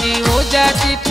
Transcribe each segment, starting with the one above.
सची हो जाती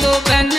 तो बन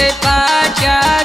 पर्वत पाट्या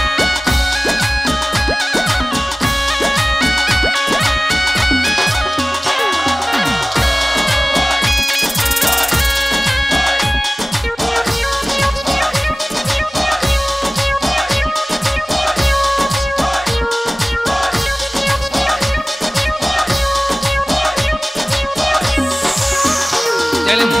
que le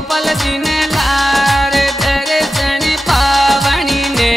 गोपाल जी ने लार दर्शन पावनी ने।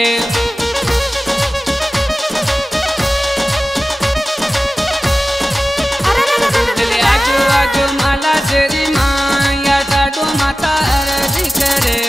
माला श्री माया साडू माता अर्जी करे।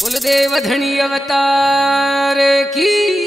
कुलदेव धनी अवतार की